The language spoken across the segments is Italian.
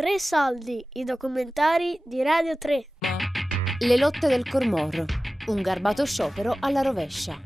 Tre soldi, i documentari di Radio 3. Le lotte del Cormor, un garbato sciopero alla rovescia,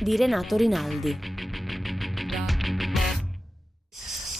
di Renato Rinaldi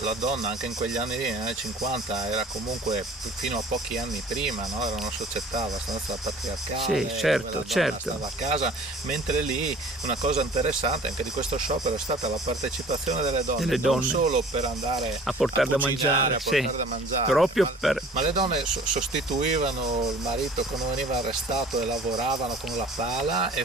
la donna anche in quegli anni lì, negli anni 50, era comunque fino a pochi anni prima, no? era una società abbastanza patriarcale, sì, certo, certo. stava a casa, mentre lì una cosa interessante anche di questo sciopero è stata la partecipazione delle donne, delle donne. non solo per andare a portare, a da, mangiare, a portare sì. da mangiare, proprio ma, per... ma le donne sostituivano il marito quando veniva arrestato e lavoravano con la pala e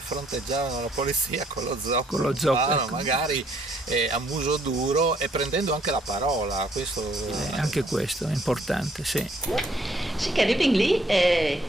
fronteggiavano la polizia con lo zoccolo, con lo zoccolo ecco. magari eh, a muso duro e prendendo anche la parola. Questo, eh, anche questo è importante, sì. Sì, che arrivi lì e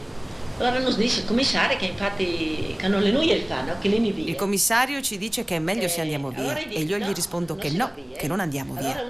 allora non dice il commissario che infatti che non le noi il fanno, che le via. Il commissario ci dice che è meglio se andiamo via e io gli rispondo che no, che non andiamo via.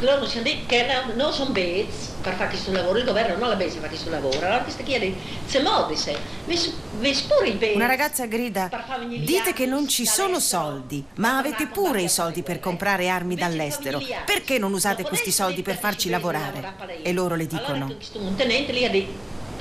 Loro hanno detto che non sono bezi per fare questo lavoro, il governo non la bezi per fare questo lavoro, allora questa chiede, se modi se, vi pure i bezi. Una ragazza grida, dite che non ci sono soldi, ma avete pure i soldi per comprare armi dall'estero, perché non usate questi soldi per farci lavorare? E loro le dicono. Un tenente lì ha detto,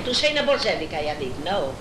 tu sei una bolscevica, ha detto, no,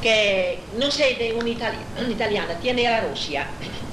che non sei un'italiana, tieni la Russia.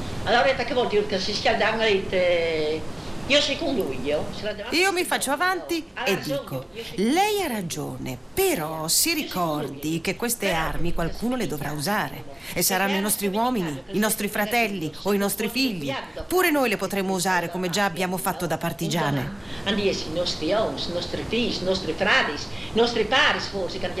Allora che vuol dire che si scaldano e io sei con lui, io. Io mi faccio avanti e dico, lei ha ragione, però si ricordi che queste armi qualcuno le dovrà usare. E saranno i nostri uomini, i nostri fratelli o i nostri figli. Pure noi le potremo usare come già abbiamo fatto da partigiane. Andiesi, i nostri ons, i nostri figli, i nostri frati, i nostri pari, forse, che hanno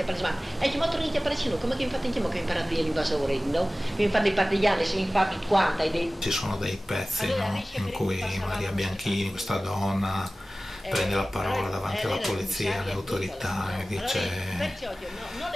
apparato. E che molto non apparecchino, come che infatti andiamo che imparato via l'invasore, no? Infatti i partigiani si infatti quanta Ci sono dei pezzi, no? In cui Maria Bianchini Bianchini, questa donna prende la parola davanti alla polizia, alle autorità e dice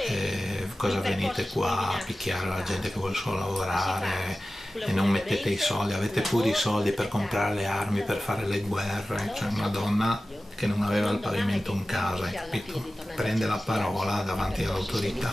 eh, cosa venite qua a picchiare la gente che vuole solo lavorare e non mettete i soldi, avete pure i soldi per comprare le armi, per fare le guerre, cioè una donna che non aveva il pavimento in casa, hai capito? Prende la parola davanti all'autorità.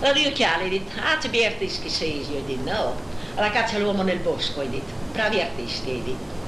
Allora chiaro, ho detto, ah, artisti che sei, io detto, no, alla caccia all'uomo nel bosco, detto, bravi artisti, detto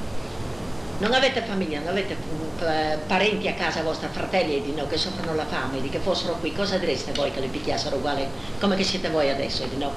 non avete famiglia, non avete eh, parenti a casa vostra, fratelli di no, che soffrono la fame, di che fossero qui, cosa direste voi che li picchiassero uguale come che siete voi adesso? Di no?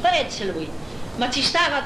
Pezze lui, ma ci stava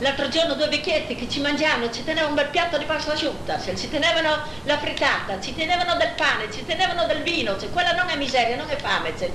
l'altro giorno due vecchietti che ci mangiavano, ci tenevano un bel piatto di pasta asciutta, ci tenevano la frittata, ci tenevano del pane, ci tenevano del vino, cioè, quella non è miseria, non è fame. Cioè.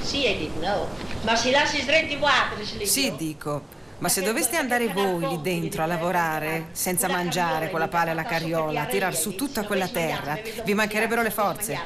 Sì, detto no, ma si lasci stretti vuoti. Sì, dico. Ma se doveste andare voi lì dentro a lavorare, senza mangiare con la pala e la carriola, a tirar su tutta quella terra, vi mancherebbero le forze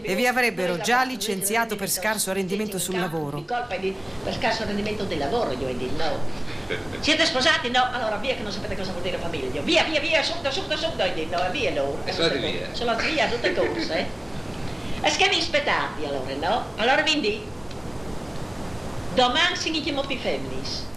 e vi avrebbero già licenziato per scarso rendimento sul lavoro. Per scarso rendimento del lavoro, io dico no. Siete sposati? No, allora via che non sapete cosa vuol dire famiglia. Via, via, via, subito, subito, subito, io dico no, via no. Sono via. Sono via tutte cose. E che vi aspettati allora, no? Allora quindi Domani più.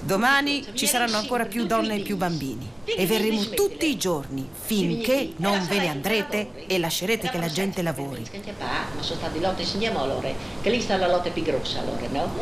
Domani ci saranno ancora più donne e più bambini. E verremo tutti i giorni finché non ve ne andrete e lascerete che la gente lavori. Ma sono stati lotte, segniamo allora, che lì sta la lotta più grossa allora, no?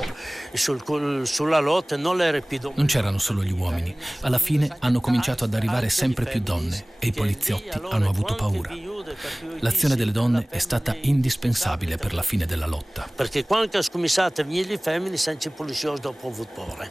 Sul, sulla lotta non era più Non c'erano solo gli uomini. Alla fine hanno cominciato ad arrivare sempre più donne e i poliziotti hanno avuto paura. L'azione delle donne è stata indispensabile per la fine della lotta. Perché quando scomissate le femmine senza poliziotti dopo avuto paura.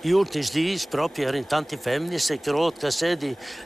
Gli ultimi giorni proprio erano tante femmine e credo che sia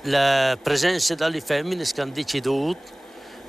la presenza delle femmine che hanno deciso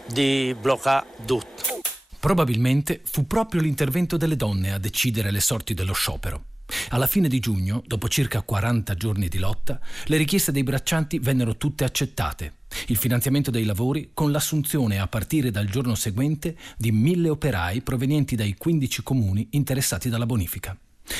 di bloccare tutto. Probabilmente fu proprio l'intervento delle donne a decidere le sorti dello sciopero. Alla fine di giugno, dopo circa 40 giorni di lotta, le richieste dei braccianti vennero tutte accettate. Il finanziamento dei lavori con l'assunzione a partire dal giorno seguente di mille operai provenienti dai 15 comuni interessati dalla bonifica.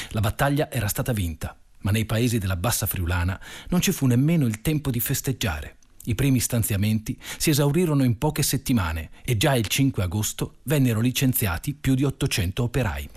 La battaglia era stata vinta, ma nei paesi della bassa friulana non ci fu nemmeno il tempo di festeggiare. I primi stanziamenti si esaurirono in poche settimane e già il 5 agosto vennero licenziati più di 800 operai.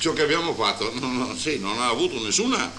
Ciò che abbiamo fatto non, non, sì, non ha avuto nessuna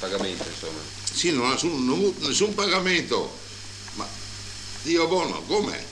pagamento, insomma. Sì, non ha nessun, non nessun pagamento. Ma Dio buono, com'è?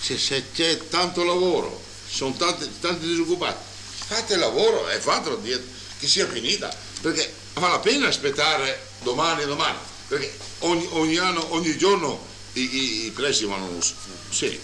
Se, se c'è tanto lavoro, sono tanti, tanti disoccupati, fate il lavoro e fatelo che sia finita, perché vale la pena aspettare domani e domani. Perché ogni, ogni anno, ogni giorno i, i, prezzi vanno sì.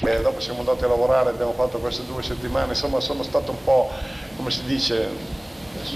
Beh, dopo siamo andati a lavorare, abbiamo fatto queste due settimane, insomma sono stato un po', come si dice,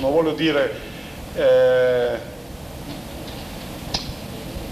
non voglio dire eh,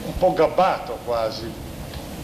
un po' gabbato quasi.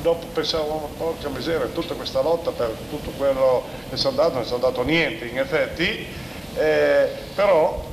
Dopo pensavo, porca miseria, tutta questa lotta per tutto quello che sono dato, non sono dato niente in effetti, eh, però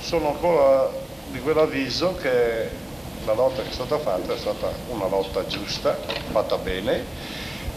sono ancora di quell'avviso che la lotta che è stata fatta è stata una lotta giusta, fatta bene,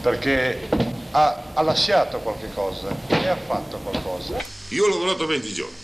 perché ha, ha lasciato qualche cosa e ha fatto qualcosa. Io ho lavorato 20 giorni,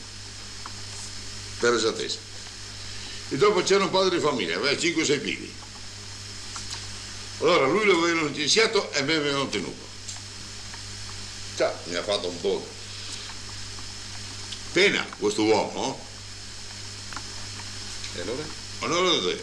per esattezza. E dopo c'era un padre di famiglia, aveva 5-6 figli. Allora lui lo avevano licenziato e me avevano tenuto. Ciao, mi ha fatto un po'. Pena questo uomo. E allora? Allora ho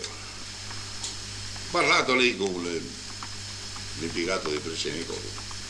parlato lì con l'impiegato dei Presenico.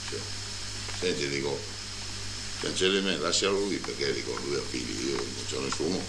Cioè, senti, dico, cancelli me, lascialo lui perché dico, lui ha figli, io non c'ho nessuno.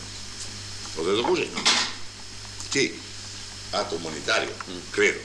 Ho detto così, no? Sì, atto umanitario, credo.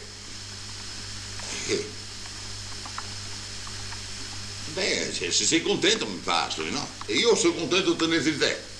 E- Beh, se, se sei contento mi passi, no? E io sono contento di tenerti te.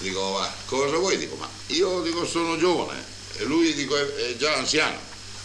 Dico, ma cosa vuoi? Dico, ma io dico sono giovane e lui dico è, è già anziano,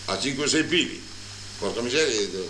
ha 5-6 figli. Porca miseria, dico,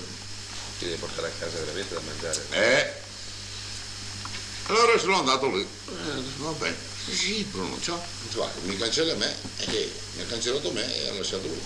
Ti devi portare a casa veramente da mangiare. eh. Allora sono andato lì. Eh, va bene. Sì, pronuncia. Cioè, mi cancella me e mi ha cancellato me e ha lasciato lui.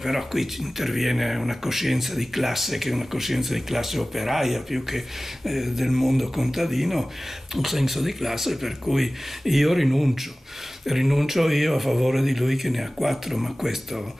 Però qui interviene una coscienza di classe che è una coscienza di classe operaia più che eh, del mondo contadino, un senso di classe per cui io rinuncio, rinuncio io a favore di lui che ne ha quattro, ma questo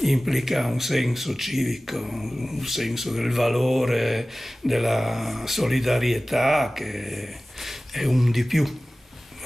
implica un senso civico, un senso del valore, della solidarietà che è un di più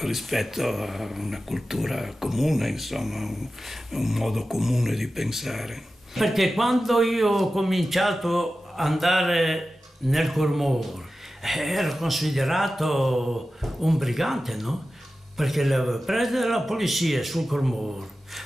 rispetto a una cultura comune, insomma, un, un modo comune di pensare. Perché quando io ho cominciato ad andare nel Cormor ero considerato un brigante, no? Perché l'avevo preso dalla polizia sul Cormor,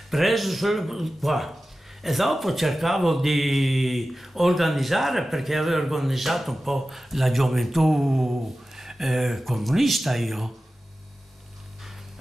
preso sul, qua. E dopo cercavo di organizzare, perché avevo organizzato un po' la gioventù eh, comunista io.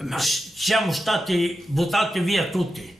Ma siamo stati buttati via tutti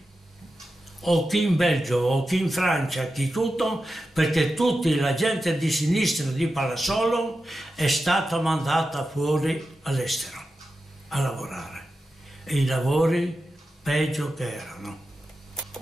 o chi in Belgio o chi in Francia, chi tutto, perché tutta la gente di sinistra di Palassolo è stata mandata fuori all'estero a lavorare. E i lavori peggio che erano.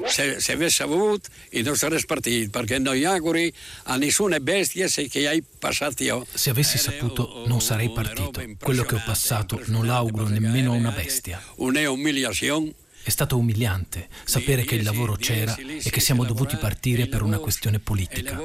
Se, se avesse avuto i nostri partiti, perché non gli auguri a nessuna bestia se che hai passato io. Se avessi saputo non sarei partito. Quello che ho passato non l'auguro nemmeno a una bestia. Un'umiliazione. È stato umiliante sapere che il lavoro c'era e che siamo dovuti partire per una questione politica.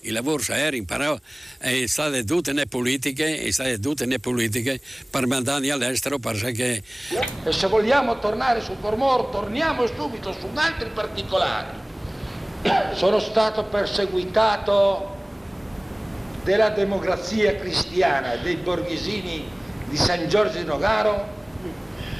Lavoro aerei, il lavoro aerei, però è state tutte le politiche, è state tutte le politiche per mandarli all'estero perché E se vogliamo tornare su Cormor, torniamo subito su altri particolari. Sono stato perseguitato della democrazia cristiana, dei borghesini di San Giorgio di Nogaro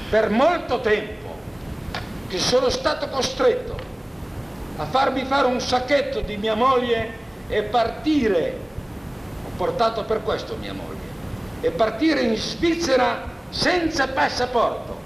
per molto tempo, che sono stato costretto a farmi fare un sacchetto di mia moglie e partire, ho portato per questo mia moglie, e partire in Svizzera senza passaporto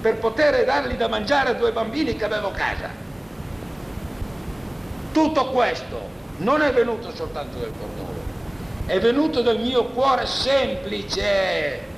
per poter dargli da mangiare a due bambini che avevo a casa. Tutto questo non è venuto soltanto dal Cornolo, è venuto dal mio cuore semplice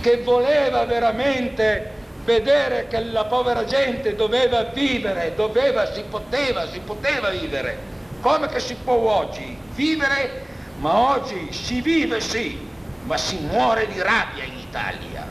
che voleva veramente vedere che la povera gente doveva vivere, doveva, si poteva, si poteva vivere, come che si può oggi vivere, ma oggi si vive sì, ma si muore di rabbia in Italia.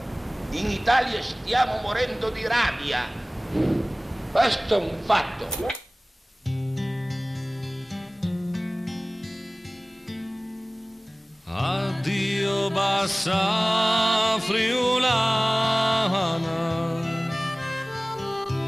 In Italia stiamo morendo di rabbia. Questo è un fatto. Addio bassa friulana,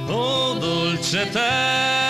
oh dolce terra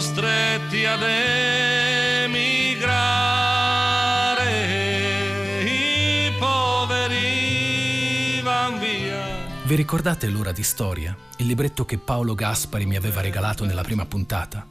costretti ad emigrare, i poveri van via. Vi ricordate l'ora di storia? Il libretto che Paolo Gaspari mi aveva regalato nella prima puntata?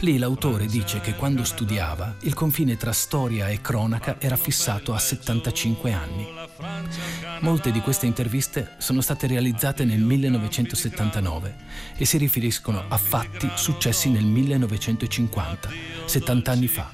Lì l'autore dice che quando studiava il confine tra storia e cronaca era fissato a 75 anni. Molte di queste interviste sono state realizzate nel 1979 e si riferiscono a fatti successi nel 1950, 70 anni fa.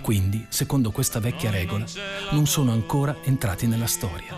Quindi, secondo questa vecchia regola, non sono ancora entrati nella storia.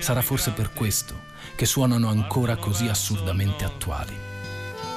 Sarà forse per questo che suonano ancora così assurdamente attuali.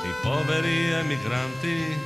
I poveri emigranti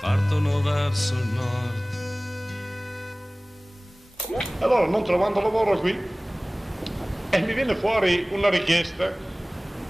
partono verso il nord. Allora, non trovando lavoro qui, e mi viene fuori una richiesta,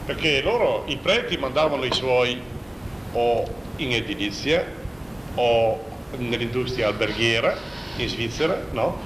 perché loro, i preti, mandavano i suoi o in edilizia o nell'industria alberghiera in Svizzera, no?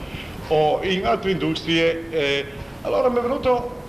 O in altre industrie. Eh, allora mi è venuto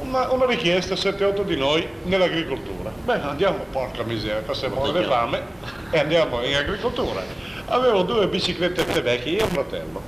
una, una richiesta, 7-8 di noi, nell'agricoltura. Beh, andiamo, porca miseria, passiamo di fame e andiamo in agricoltura. Avevo due biciclette vecchie, io e un fratello.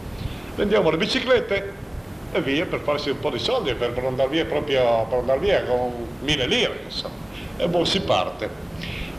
Vendiamo le biciclette e via per farsi un po' di soldi, per, per andare via proprio, per andare via con mille lire, insomma. E boh, si parte.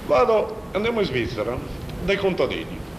Vado, andiamo in Svizzera, dai contadini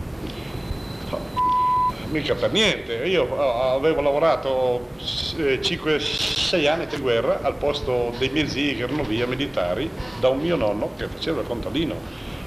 mica per niente. Io eh, avevo lavorato 5-6 eh, anni di guerra al posto dei miei zii che erano via militari da un mio nonno che faceva il contadino.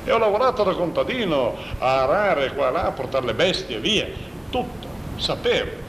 E ho lavorato da contadino a arare qua e là, a portare le bestie, via, tutto, sapevo.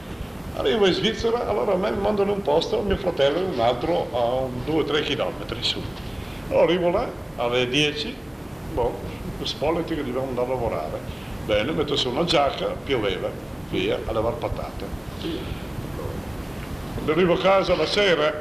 Arrivo in Svizzera, allora a me mi mandano un posto, mio fratello un altro a 2-3 km su. Allora arrivo là alle 10, boh, spolleti che dobbiamo andare a lavorare. Bene, metto su una giacca, pioveva, via a levare patate. Quando arrivo a casa la sera,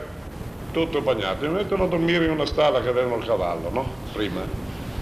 tutto bagnato, mi mettono a dormire in una stalla che avevano il cavallo, no? Prima,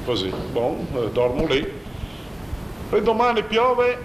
così, bon, eh, dormo lì. Poi domani piove,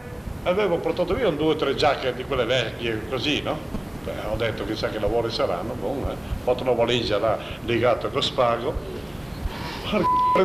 avevo portato via un due o tre giacche di quelle vecchie, così, no? Beh, ho detto chissà che lavori saranno, bon, eh. ho fatto una valigia là, legata con spago,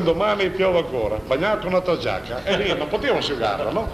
domani piove ancora, bagnato un'altra giacca e lì non potevo asciugarla, no?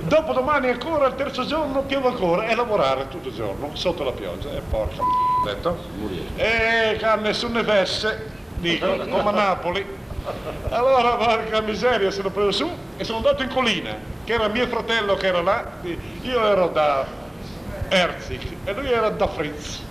Dopo domani ancora, il terzo giorno piove ancora e lavorare tutto il giorno sotto la pioggia. E porca ho detto. E che nessune vesse, dico, come a Napoli. Allora, porca miseria, sono preso su e sono andato in collina, che era mio fratello che era là, io ero da Erzig e lui era da Fritz.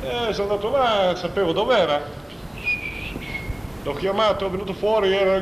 E sono andato là, sapevo dov'era, l'ho chiamato, è venuto fuori, era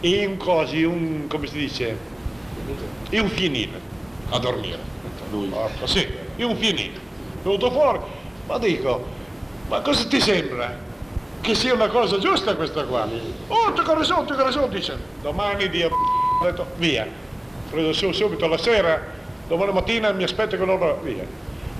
in così, un, come si dice, in un fienile a dormire. Lui? Ah, sì, in un fienile. È venuto fuori, ma dico, ma cosa ti sembra? Che sia una cosa giusta questa qua? Oh, ti ragione, ti ragione, dice, domani dia ho detto, via. Preso su subito la sera, domani mattina mi aspetta che loro, via.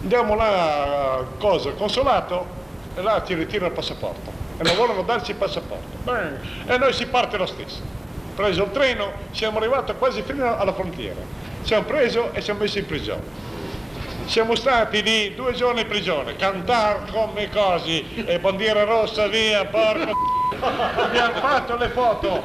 Andiamo là, cosa, consolato, e là ti ritira il passaporto e non vogliono darci il passaporto. Beh, e noi si parte lo stesso. Preso il treno, siamo arrivati quasi fino alla frontiera. Siamo preso e siamo messi in prigione. Siamo stati lì due giorni in prigione, cantare come così, e bandiera rossa via, porco. Abbiamo fatto le foto,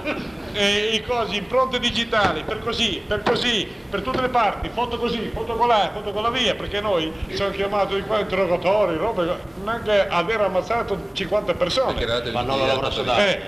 e i cosi, impronte digitali, per così, per così, per tutte le parti, foto così, foto con là, foto con la via, perché noi siamo chiamati di qua interrogatori, robe, neanche aver ammazzato 50 persone. Ma non lo lavorato eh,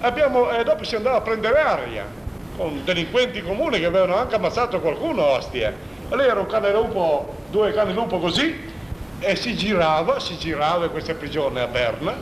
abbiamo, e eh, dopo si andava a prendere aria con delinquenti comuni che avevano anche ammazzato qualcuno, ostia. E lei era un cane lupo, due cani lupo così, e si girava, si girava in questa prigione a Berna,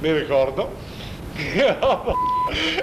mi ricordo,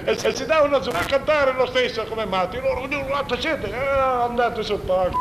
e se ci davano a cantare lo stesso come matti, loro urlate gente, eh, andate sul palco.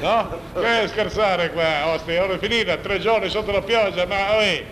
No? Che scherzare qua, ostia, ora è finita, tre giorni sotto la pioggia, ma eh,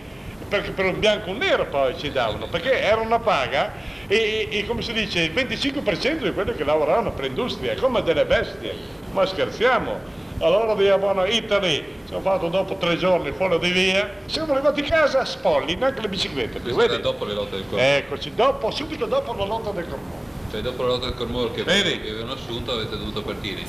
perché per un bianco e un nero poi ci davano, perché era una paga e, e, come si dice il 25% di quelli che lavoravano per industria, come delle bestie, ma scherziamo. Allora di Buona Italy, siamo fatto dopo tre giorni fuori di via, siamo arrivati a casa spolli, neanche le biciclette. Questo era dopo le lotte del Cormor. Eccoci, dopo, subito dopo la lotta del Cormor. Cioè dopo la lotta del Cormor che, Vedi? che avevano assunto avete dovuto partire.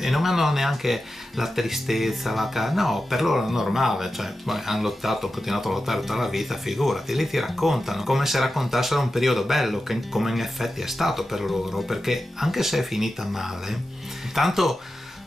E non hanno neanche la tristezza, la ca- no, per loro è normale, cioè hanno lottato, hanno continuato a lottare tutta la vita, figurati, lì ti raccontano come se raccontassero un periodo bello, che, come in effetti è stato per loro, perché anche se è finita male, intanto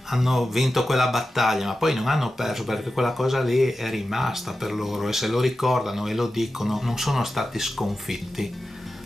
hanno vinto quella battaglia, ma poi non hanno perso perché quella cosa lì è rimasta per loro e se lo ricordano e lo dicono non sono stati sconfitti,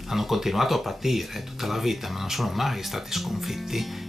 hanno continuato a patire tutta la vita, ma non sono mai stati sconfitti.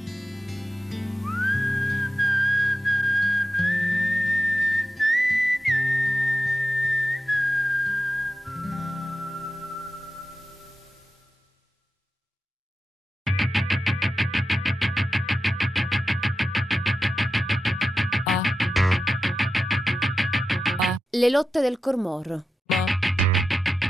Le lotte del Cormorro.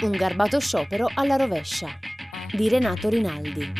Un garbato sciopero alla rovescia di Renato Rinaldi.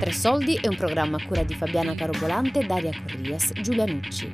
Tre soldi è un programma a cura di Fabiana Carobolante, Daria Corrias, Giulia Nucci.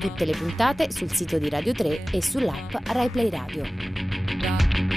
Tutte le puntate sul sito di Radio 3 e sull'app RaiPlay Radio.